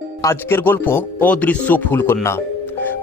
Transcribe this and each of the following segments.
আজকের গল্প অদৃশ্য ফুলকন্যা।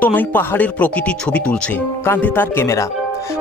তনয় পাহাড়ের প্রকৃতির ছবি তুলছে, কাঁধে তার ক্যামেরা।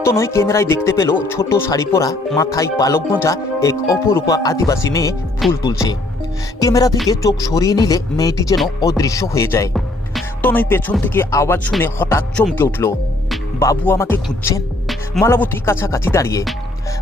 তনয় ক্যামেরায় দেখতে পেল ছোট শাড়ি পরা মাথায় পালক গোঁজা এক অপরূপা আদিবাসী মেয়ে ফুল তুলছে। ক্যামেরা থেকে চোখ সরিয়ে নিলে মেয়েটি যেন অদৃশ্য হয়ে যায়। তনয় পেছন থেকে আওয়াজ শুনে হঠাৎ চমকে উঠল, বাবু আমাকে খুঁজছেন? মালাবতী কাছাকাছি দাঁড়িয়ে।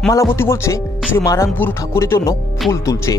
মালাবতী বলছে, সে মারানপুর ঠাকুরের জন্য ফুল তুলছে।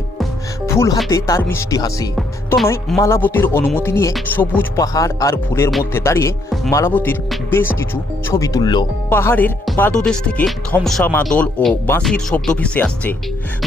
ফুল হাতে তার মিষ্টি হাসি। তনয় মালাবতীর অনুমতি নিয়ে সবুজ পাহাড় আর ফুলের মধ্যে দাঁড়িয়ে মালাবতীর বেশ কিছু ছবি তুলল। পাহাড়ের পাদদেশ থেকে ধমসা মাদল ও বাঁশির শব্দ ভেসে আসছে।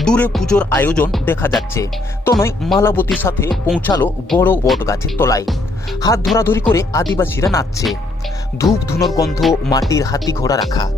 দূরে পুজোর আয়োজন দেখা যাচ্ছে। তনয় মালাবতীর সাথে পৌঁছালো বড় বট গাছের তলায়। হাত ধরাধরি করে আদিবাসীরা নাচছে। ধূপ ধুনোর গন্ধ মাটির হাতি ঘোড়া রাখা।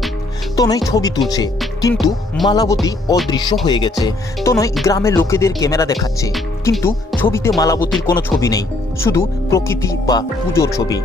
তনয় ছবি তুলছে। কিন্তু মালাবতী অদৃশ্য হয়ে গেছে। তনয় গ্রামের লোকেদের ক্যামেরা দেখাচ্ছে। কিন্তু ছবিতে মালাবতীর কোনো ছবি নেই, শুধু প্রকৃতি বা পুজোর ছবি।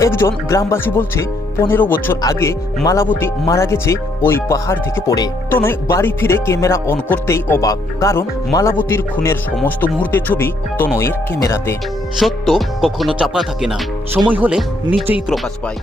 একজন গ্রামবাসী বলছে, পনেরো বছর আগে মালাবতী মারা গেছে ওই পাহাড় থেকে পড়ে। তনয় বাড়ি ফিরে ক্যামেরা অন করতেই অবাক, কারণ মালাবতীর খুনের সমস্ত মুহূর্তের ছবি তনয়ের ক্যামেরাতে। সত্য কখনো চাপা থাকে না, সময় হলে নিজেই প্রকাশ পায়।